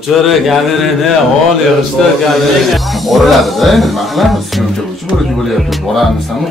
o'chir kamerani ol yig'ishtir kamerani Oralarida endi nima qilamiz? Bo'yicha bo'rak bo'lyapti. Boramiz ham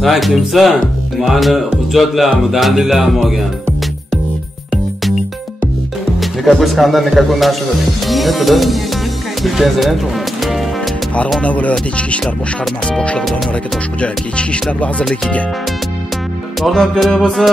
san kimsan mani hujjatlarni dandilarni olgan Никакой скандал, никакой нашего. Нету, да? Лицензия нету? Farg'ona viloyati ichki ishlar boshqarmasi boshlig'i Doniyor aka Toshxo'jayevga ichki ishlar vazirligiga yordam kerak bo'lsa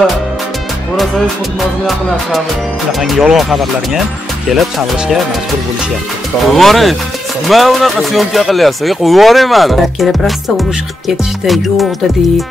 so'rasangiz xudmozini yaqinlashamiz bunaqangi yolg'on xabarlarga kelib chalg'ishga majbur bo'lishyapti? Qo'yib yuboring nima unaqa syomka qilyapsiz? Qo'yib yuboring mani kelib rosa urush qilib ketishdi. Yo'q dedik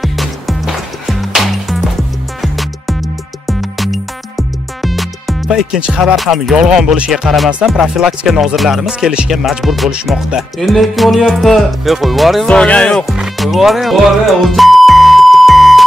va ikkinchi xabar ham yolg'on bo'lishiga qaramasdan profilaktika nozirlarimiz kelishga majbur bo'lishmoqda. Ellik ikki bo'lyapti qo'yib yuboring So'ragan yo'q. qo'yib yuboring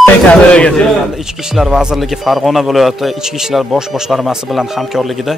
ichki ishlar vazirligi farg'ona viloyati ichki ishlar bosh boshqarmasi bilan hamkorligida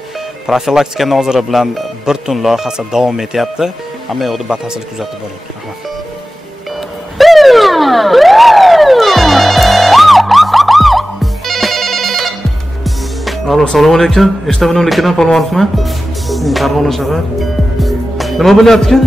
profilaktika noziri bilan bir tun loyihasi davom etyapti hamma yoqni batafsil kuzatib boring rahmat Alo, assalomu alaykum. Eshitaman ulikidan polvonovman. Farg'ona shahar. Nima bo'lyapti ekan?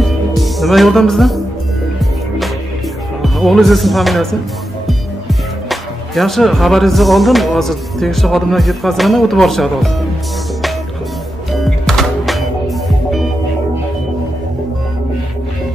Nima yordam bizdan? O'g'lingiz ismi familiyasi? Yaxshi, xabaringizni oldim. Hozir tegishli xodimlarga yetkazaman o'tib borishadi hozir.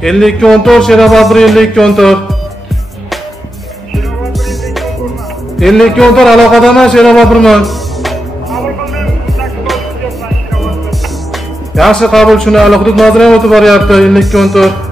ellik ikki o'n to'rt sherobod bir ellik ikki o'n to'rt ellik ikki o'n to'rt aloqadaman sherobod birman yaxshi qabul shuni hudud noziri ham o'tib boryapti ellik ikki o'n to'rt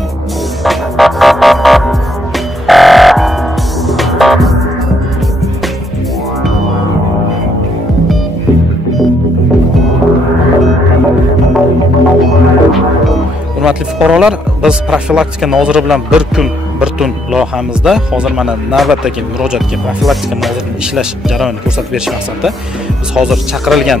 hurmatli fuqarolar biz profilaktika noziri bilan bir kun bir tun loyihamizda hozir mana navbatdagi murojaatga profilaktika nozirini ishlash jarayonini ko'rsatib berish maqsadida biz hozir chaqirilgan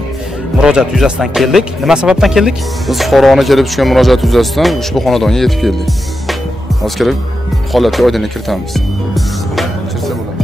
murojaat yuzasidan keldik nima sababdan keldik Biz fuqaroni kelib tushgan murojaat yuzasidan ushbu xonadonga yetib keldik. Hozir kirib holatga oydinlik kiritamiz. Kirsa bo'ladi.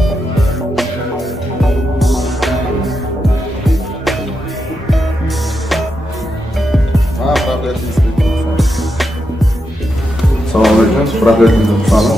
Assalomu alaykum. Profilaktika inspektori.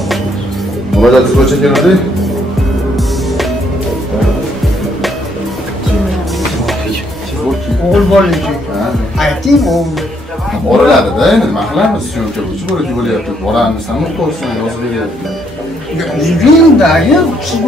Murojaatingiz bo'yicha keldik. o'g'il bolaychi ayting o'g'il Oralarida endi nima qilamiz? Syomka bo'yicha bo'rak bo'lyapti. Boramiz ham muhtojsan yozib beryapti. Nijundagi siz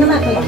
nima qilib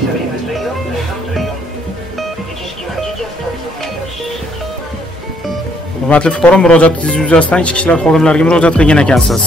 hurmatli fuqaro murojaatingiz yuzasidan ichki ishlar xodimlariga murojaat qilgan ekansiz.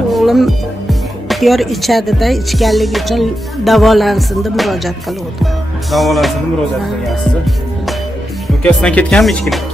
O'g'lim diyor ichadida ichganligi uchun davolansin deb murojaat qiluvdim davolansin deb murojaat qilgansiz ukasidan ketganmi ichkilikka?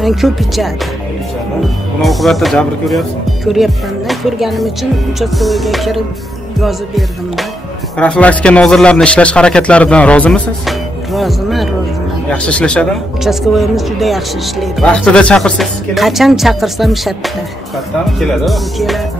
Men ko'p ichadi buni oqibatida jabr ko'ryapsizmi? Ko'ryapmanda. Ko'rganim uchun uchastkovoyga kirib yozib berdimda. Profilaktika nozirlarini ishlash harakatlaridan rozimisiz? Roziman roziman yaxshi ishlashadimi uchastkovoyimiz juda yaxshi ishlaydi. Vaqtida chaqirsangiz keladi. Qachon chaqirsam shatda Kattami keladi keladi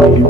Thank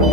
you.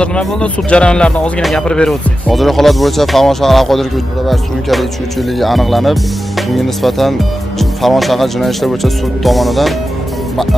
Hozir nima bo'ldi? Sud jarayonlarini ozgina gapirib berib o'tsangiz Hozirgi holat bo'yicha Farg'ona shahar Abqodir ko'chasida va surunkali ichuvchiligi aniqlanib, bunga nisbatan Farg'ona shahar jinoyat ishlar bo'yicha sud tomonidan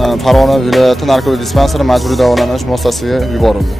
e, Farg'ona viloyati narkotik dispanseri majburiy davolanish muassasasiga yuborildi.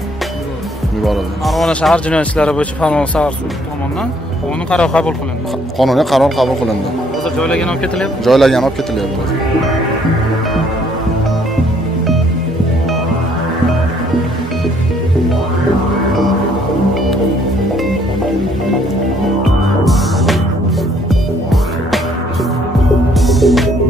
yuborildi. Farg'ona shahar jinoyat ishlari bo'yicha farg'ona shahar sudi tomonidan qonun qaror qabul qilindi. Qonuniy qaror qabul qilindi. Hozir joylarga olib ketilyapti? Joylarga olib ketilyapti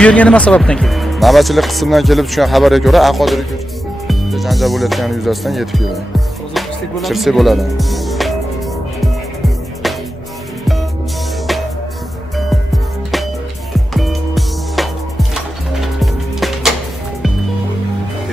bu yerga nima sababdan keldi navbatchilik qismidan kelib tushgan xabarga ko'ra ko'chasida janjal bo'layotgani yuzasidan yetib keldi kirsak bo'ladi.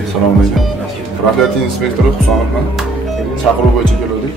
Assalomu alaykum. Profilaktika inspektori husonovman chaqiruv bo'yicha keluvdik.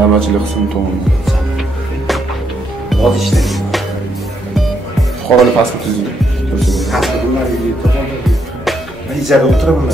Navbatchilik qismi tomonidan hozir ishlaydi fuqarolik pasportingizni ko'rsating man ijara o'tiraman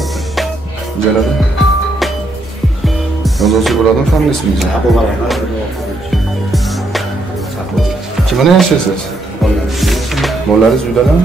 Jalada. Yozuvchi bo'ladimi familiya ismingiz? Kim bilan yashaysiz? Bolalaringiz uydalarmi?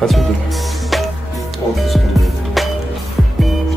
Qancha?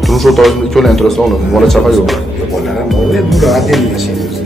Turmush o'rtog'ingiz ikkovlang turasizlar oladi. Bola chaqa yo'q. bolalar bor edi bular отдельно akana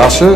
Yaxshi.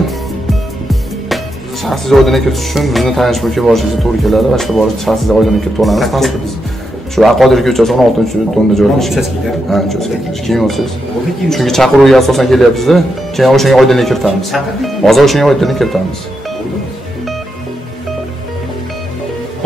Shaxsiy joydan kiritish uchun bizni tanish mulkka borishingizga to'g'ri keladi. Va shu borib shaxsiy joydan kiritib olamiz pasportingiz. Shu Aqodir ko'chasi 16-tomda joylashgan. uchastkada Ha, uchastkada. Keyin o'tsiz. Chunki chaqiruvga asosan kelyapsiz keyin o'shanga oydinlik kiritamiz. Hozir o'shanga oydinlik kiritamiz.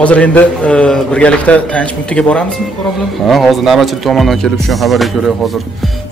hozir endi e, birgalikda tanish punktiga boramizmi bilan Ha, hozir navbatchilik tomonidan kelib tushgan xabarga ko'ra hozir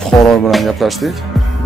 fuqaro bilan gaplashdik.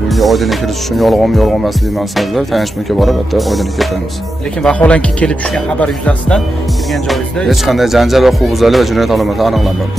Bunga oydinlik kiritish uchun yolg'onmi yolg'on emasligi maqsadida tanish punkka borib, bitta oydinlik kiritamiz. lekin vaholanki kelib tushgan xabar yuzasidan kirgan joyingizda Hech qanday janjal va huquqbuzarlik va jinoyat alomatlari aniqlanmadi.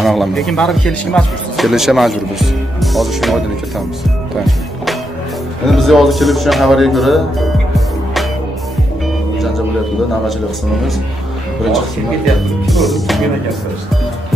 Aniqlanmadi. lekin baribir kelishga majbursiz Kelishga majburmiz. Hozir shunga oydinlik kiritamiz. Endi bizga hozir kelib tushgan xabarga ko'ra janjal bo'lyapti navbatchilik qismimiz. Birinchi qismda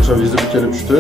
o'sha vizit kelib tushdi.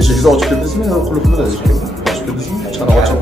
Eshigingizni ochib kirdingizmi yo qulfmi? Ochib.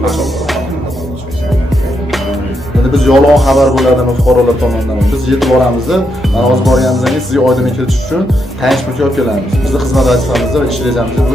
Endi biz yolg'on xabar bo'ladimi fuqarolar tomonidan? Biz yetib boramizda, mana hozir borganimizdan keyin sizga oydinlik kiritish uchun tayanch pulga olib kelamiz. Bizni xizmat vazifamizda va ish rejamizda bu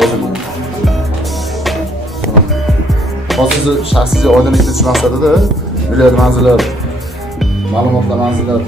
yozilgan. Hozir sizni shaxsiy oydinlik kiritish maqsadida viloyat manzillar ma'lumotlar manzillar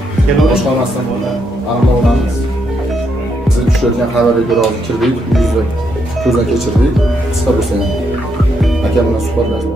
boshqarmasidan aniqlab olamiz. Siz tushayotgan xabarga ko'ra hozir kirdik, uyingizni ko'zdan kechirdik. Qisqa bo'lsa ham aka bilan suhbatlashdik.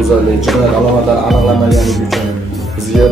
O'zalik jinoyat alomatlari aniqlanmaganligi uchun bizga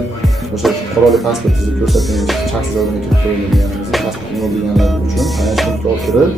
o'sha fuqarolik pasportingizni ko'rsating, shaxsiy joydan kirib qo'yilganimizni pasportini olganlar uchun tayanch punktga olib kirib,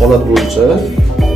holat bo'yicha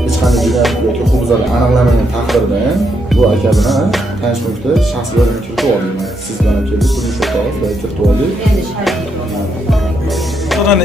hech qanday jinoyat yoki huquqbuzarlik aniqlanmagan taqdirda ham bu aka bilan tayanch punktda shaxsiy joydan kiritib oldik. Siz bilan kelib turmush o'rtog'ingiz bilan kiritib oldik.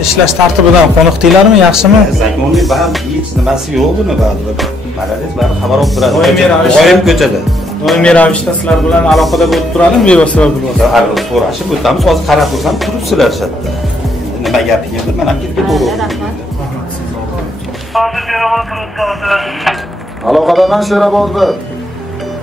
Ishlash tartibidan qoniqdinglarmi yaxshimi zagonli baribir hech nimasi yo'q buni baribir malades baribir xabar olib turadi. Doimiy ravishda- doim ko'chada. Doimiy ravishda sizlar bilan aloqada bo'lib turadimi bevosita bo'lsa har so'rashib o'tamiz hozir qarab tursam turibsizlar shu yerda. Nima gapingizni mana bu yerga to'g'ri Aloqadaman Sherobodda.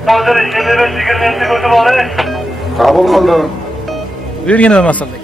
Hozir 25-20 ko'chib boring. Qabul qildim. bu yerga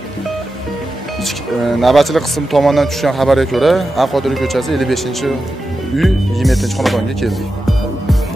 navbatchilik qismi tomonidan tushgan xabarga ko'ra Aqodiriy ko'chasi 55-uy 27-xonadonga keldik.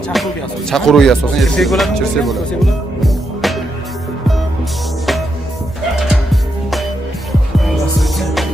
chaqiruvga asosan Chaqiruvga asosan yetib Kirsak bo'ladimi? Kirsak bo'ladi. Kirsak bo'ladi.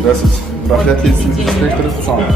Здравствуйте. Профилактический инспектор Хусанов.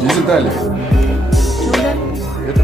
Визит дали. Это...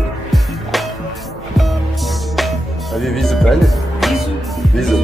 А вы визит дали? Визит.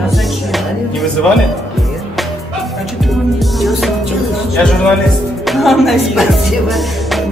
А зачем? Не вызывали? Нет. А что ты мне Что? Я журналист. Главное, спасибо.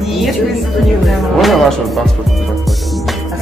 Нет, вы не Можно ваш паспорт? А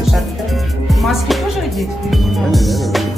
маски тоже одеть? Нет, нет, не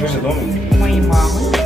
Вы же дома? Моей мамы.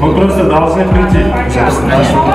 Мы просто должны прийти.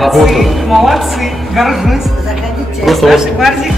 работу. Молодцы. Горжусь. Просто вот,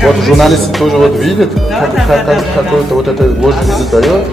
вот журналисты тоже вот видят, Да, как, да, как- да, как- да, какой-то вот это ложный визит дает.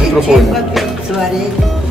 Микрофон.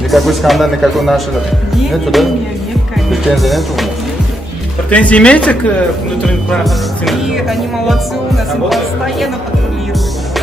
Никакой скандал, никакой нашего Нет, нету, да? нет, нет, конечно. Претензий нету у нас. Претензии имеете к э, внутренним правоохранительным? И они молодцы у нас, Работают? постоянно патрулируют.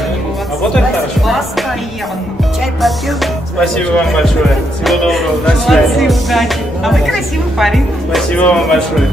Они молодцы. Работают хорошо? Постоянно. Чай попил? Спасибо вам большое. Всего доброго. До Молодцы, свидания. удачи. А вы красивый парень. Спасибо вам большое.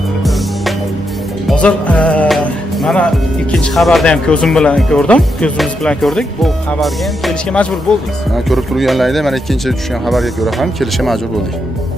hozir e, mana ikkinchi xabarda ham ko'zim bilan ko'rdim ko'zimiz bilan ko'rdik bu xabarga ham kelishga majbur bo'ldik ko'rib turganlaringda mana ikkinchi tushgan xabarga ko'ra ham kelishga majbur bo'ldik.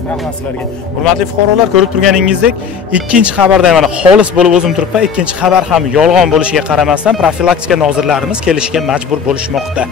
rahmat sizlarga hurmatli fuqarolar ko'rib turganingizdek ikkinchi xabarda mana xolis bo'lib o'zim turibman ikkinchi xabar ham yolg'on bo'lishiga qaramasdan profilaktika nozirlarimiz kelishga majbur bo'lishmoqda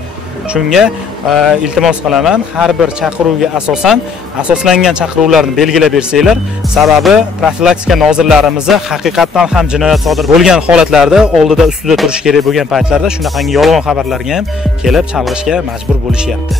shunga e, iltimos qilaman har bir chaqiruvga asosan asoslangan chaqiruvlarni belgilab bersanglar sababi profilaktika nozirlarimizni haqiqatdan ham jinoyat sodir bo'lgan holatlarda oldida ustida turish kerak bo'lgan paytlarda shunaqangi yolg'on xabarlarga ham kelib chalg'ishga majbur bo'lishyapti.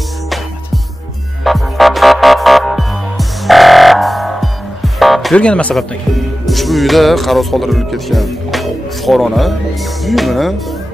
Bu nima sababdan Ushbu uyda qaroz qoldirilib ketgan fuqaroni uyini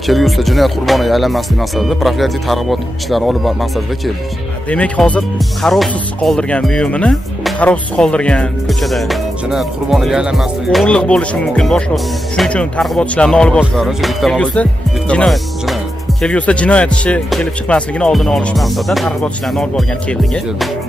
kelgusida jinoyat qurboniga aylanmaslik maqsadida profilaktik targ'ibot ishlari olib borish maqsadida keldik. demak hozir qarovsiz qoldirgan buyumini qarovsiz qoldirgan ko'chada Jinoyat qurboniga aylanmaslik o'g'irlik bo'lishi mumkin. Boshqa shuning uchun targ'ibot ishlarini olib borish kelgusida jinoyat. jinoyat. Kelgusida jinoyat ishi kelib chiqmasligini oldini olish maqsadida targ'ibot ishlarini olib borgan keldik.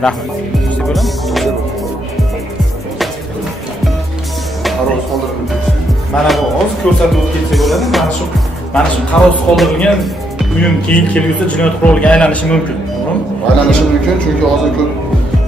Rahmat. Bo'ladimi mana bu hozir ko'rsatib o'tib ketsak bo'ladi mana shu mana shu qarovsiz qoldirilgan uyum keyin kelgusida jinoyat quroliga aylanishi mumkin to'g'rimi Aylanishi mumkin chunki hozir ko'p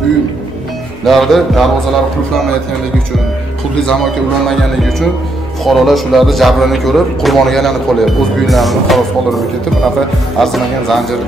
uylarda darvozalari qulflanmayotganligi uchun, qulfli zamonga ulanmaganligi uchun fuqarolar shularni jabrini ko'rib qurboniga aylanib qolyapti. O'z buyumlarini qarovsiz qoldirib ketib, bunaqa arzimagan zanjir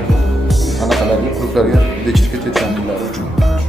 anaqalarga, qulflarga bekitib ketayotganliklari uchun.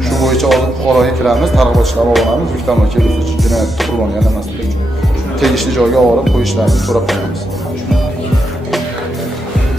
Shu bo'yicha hozir fuqaroga kiramiz, targ'ibot ishlari olib boramiz, viktimlar kelgusi jinoyat qurboniga aylanmasligi uchun. Tegishli joyga olib qo'yishlarini so'rab qolamiz.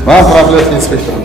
Men profilaktika inspektori.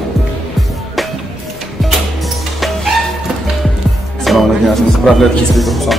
Assalomu alaykum? Profilaktika inspektori Husan.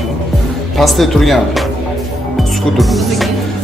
Pastda turgan skuter.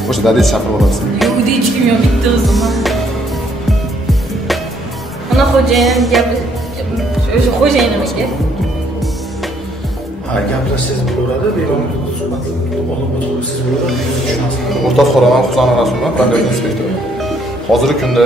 O'sha dadang chaqirib olasiz. Yo'q, uyda hech kim yo'q, bitta o'zim. Ana xo'jayin gapi o'sha xo'jayinimizga. Ha, gaplashsangiz bo'laveradi, bevosita suhbat olib o'tirsangiz bo'laveradi. O'rtoq fuqarolar Husan Rasulov, profilaktika inspektori. Hozirgi kunda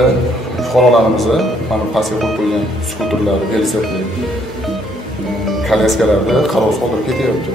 fuqarolarimizni mana bu pastga qo'yib qo'ygan skuterlar, velosipedlar, kolyaskalarda qarovsiz qoldirib ketyapti.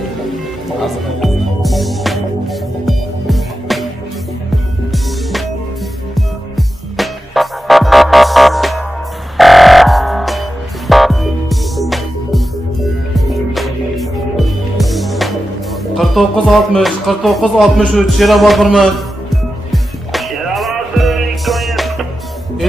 qirq to'qqiz oltmish qirq to'qqiz oltmish uch sherobod birman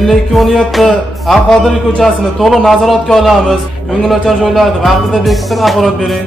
ellik ikki o'n yetti abqodiriy ko'chasini to'liq nazoratga olamiz. Ko'ngilochar joylarni vaqtida bekitib axborot bering.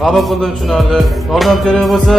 Qabul qildim tushunarli. Yordam kerak bo'lsa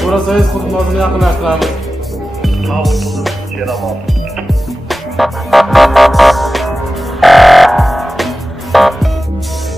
so'rasangiz xizmatini yaqinlashtiramiz.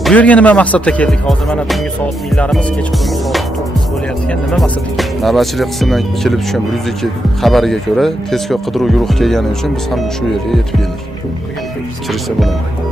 Bu yerga nima maqsadda keldik? Hozir mana tungi soat minglarimiz kechqurungi soat qilinayotgan nima maqsadda Navbatchilik qismidan kelib tushgan 102 xabariga ko'ra tezkor qidiruv guruhi kelgani uchun biz ham shu yerga yetib keldik. Kirishsa bo'ladi.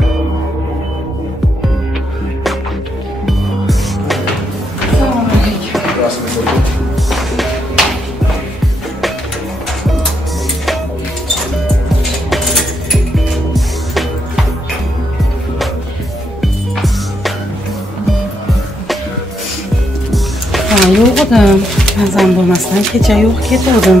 Azam bo'lmasdan kecha yo'q ketdim.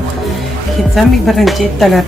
Ketsam birinchi ertalab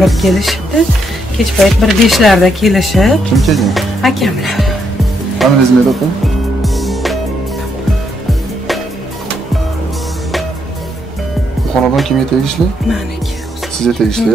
bir kelishibdi. Kech payt bir beshlarda kelishib, Kim kelgan? akamlar. Familiyangizni aytib xonadon kimga tegishli Meniki. sizga tegishli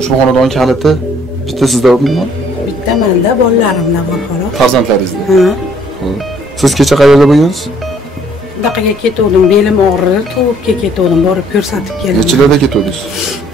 ushbu xonadon kaliti bitta sizdami Bitta menda bolalarimda bor xolos. farzandlaringizda Ha. Siz kecha qayerda bo'lgansiz Daqaga ketuvdim, belim og'ridi, tuvibga ketuvdim, borib ko'rsatib keldim. nechilarda ketdingiz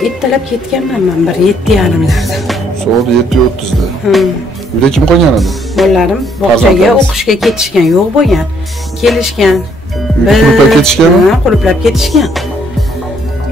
Ertalab ketganman men bir yetti yarimlarda. soat yetti o'ttizda uyda kim qolgan edi Bolalarim bog'chaga o'qishga ketishgan yo'q bo'lgan. Kelishgan. Qulplab ketishganmi? Qulplab ketishgan.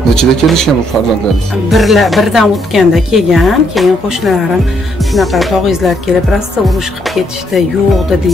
nechida kelishgan bu farzandlaringiz Birla, birdan o'tganda kelgan, keyin qo'shnilarim shunaqa tog'izlar kelib rosa urush qilib ketishdi, yo'q dedi,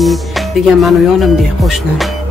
degan mani yonimda qo'shnilar.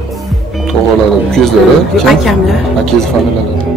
Tog'alari ukangizlari kim? Akamlar. akangiz familiyalari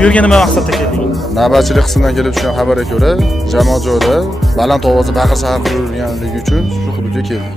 bu yerga nima maqsadda kelding navbatchilik qismidan kelib tushgan xabarga ko'ra jamoat joyida baland ovozda baqir chaqir qilib yurganligi uchun shu hududga keldik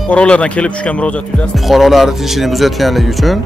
fuqarolardan kelib tushgan murojaat yuzasidan fuqarolarni tinchligini buzayotganligi uchun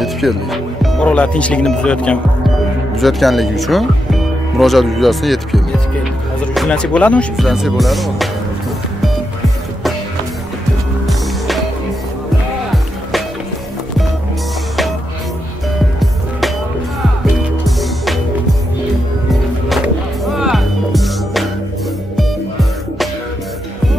yetib keldik fuqarolar tinchligini buzayotgan buzayotganligi uchun murojaat yuzasidan yetib keldik yetib keldi. Hozir yuzlansak bo'ladimi? Yuzlansak bo'ladi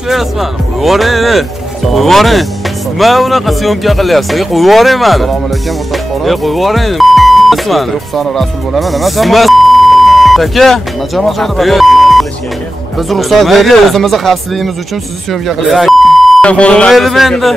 Qo'yvoring, nima ushlayapsiz mani? Qo'yvoring. Qo'yvoring. Nima unaqa syomka qilyapsiz? Ey, Qo'yvoring mani. assalomu alaykum o'rtoq fuqaro qo'yvoring. mani. ruxsoni rasul bo'laman nima Nima aka? nima baqir- biz ruxsat berdik o'zimizni xavfsizligimiz uchun sizni syomka qilyapmiz Bo'lmaydi endi.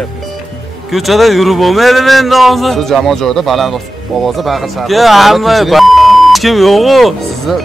Ko'chada yurib bo'lmaydimi endi hozir? siz jamoat joyida baland ovozda baqir chaqir Aka, hamma kim yo'q-ku. sizni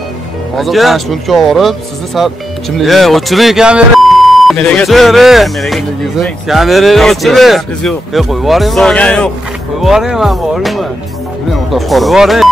hozir tanish punktga olib borib sizni kimligingizni o'chiring kamera. Kameraga kameraga biz yo'q Ey, qo'yib yuboring. Sog'gan yo'q. Qo'yib yuboring, men borman. biling o'rtoq fuqaro Qo'yib yuboring.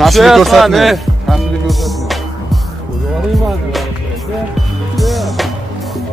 qarshilik ko'rsatmang qarshilik ko'rsatmang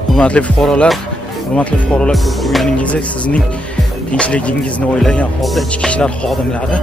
hurmatli fuqarolar hurmatli fuqarolar ko'rib turganingizdek sizning tinchligingizni o'ylagan holda ichki ishlar xodimlari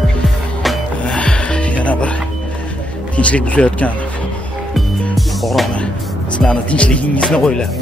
eh, yana bir tinchlik buzayotgan fuqaroni sizlarni tinchligingizni o'ylab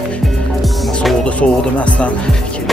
mana sovuqda sovuq demasdan kelib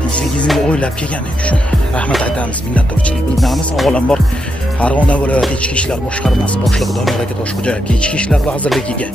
tinchligingizni o'ylab kelganingiz uchun rahmat aytamiz minnatdorchilik bildiramiz avvalambor farg'ona viloyati ichki ishlar boshqarmasi boshlig'i doniyor aka toshxo'jayevga ichki ishlar vazirligiga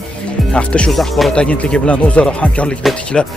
taftish o'z axborot agentligi bilan o'zaro hamkorlikda tiklab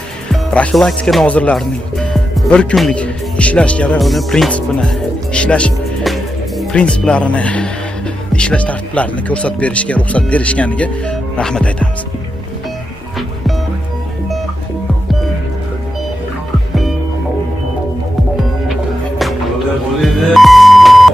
profilaktika nozirlarining bir kunlik ishlash jarayoni prinsipini ishlash prinsiplarini ishlash tartiblarini ko'rsatib berishga ruxsat berishganiga rahmat aytamiz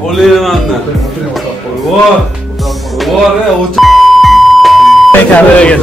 Qo'lingni manda. Qo'yib yubor. Qo'yib yubor, ey, o'chir. kameraga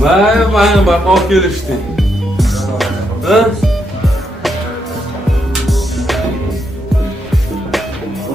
Mayli, mani baqa olib kelishding.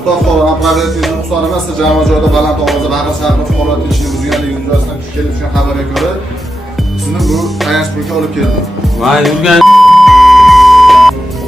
O'rtoq fuqaro направляtsiya nuqson emas siz jamoat joyida baland ovozda baqir chaqir fuqarolar tinchligini buzganligi yuzasidan kelib tushgan xabarga ko'ra sizni bu tayanch punktga olib keldik Men yurgan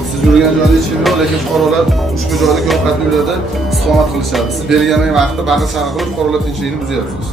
siz yurgan joyda hech kim yo'q lekin fuqarolar ushbu joyda ko'p qat'iy yo'llarda istiqomat qilishadi. Siz belgilangan vaqtda baqir chaqir qilib fuqarolar tinchligini buzyapsiz.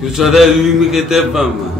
Ko'chada uyimga ketyapman men.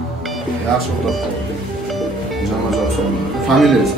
yaxshi o'rtoq jamoat joyi familiyangiz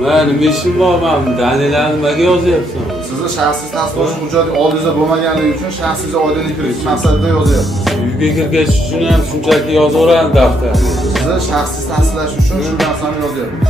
Men nima ishim bor men? Dalillarni nimaga yozyapsan? sizni shaxsiy tasdiqlash hujjati oldingizda bo'lmaganligi uchun shaxsiy oydinlik kiritish maqsadida yozyapmiz Uyga kirgach uchun ham shunchaki yozaveradi daftarga. sizni shaxsiy tasdiqlash uchun shu narsani yozyapmiz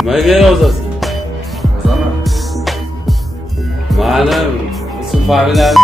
Nimaga yozasan? yozaman Mani ism familiyam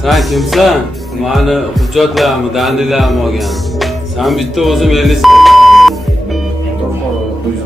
Sen kimsan? Mani hujjatlarni, dalillarni olgan. Sen bitta o'zim endi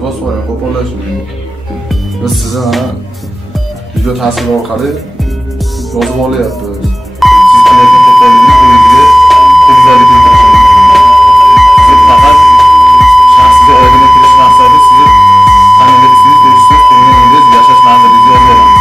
bas oraya koparlarsın. Biz sizin ana video tahsil orqali yozib olyapmiz. Siz qilayotgan ko'proqligingiz bu yerga qizlarga keltirishimiz. Siz faqat shaxsga oydinlik kirish maqsadi sizni qanday ismingiz, o'sishingiz, tug'ilganingiz, yashash manzilingizni yozib olamiz.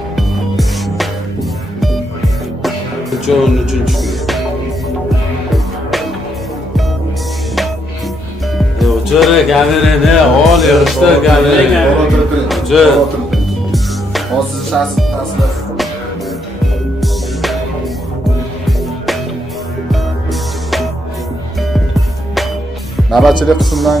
Navbatchilik qismidan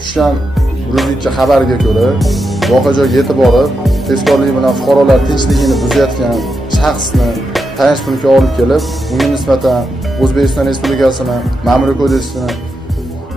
tushgan ryubitcha xabarga ko'ra voqea joyiga yetib borib tezkorlik bilan fuqarolar tinchligini buzayotgan shaxsni tayanch punktga olib kelib unga nisbatan o'zbekiston respublikasini ma'muriy kodeksini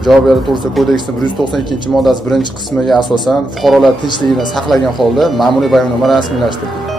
javobgarlik to'g'risida kodeksni bir yuz to'qson ikkinchi moddasi birinchi qismiga asosan fuqarolar tinchligini saqlagan holda ma'muriy bayonnoma rasmiylashtirdi.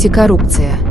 Антикоррупция.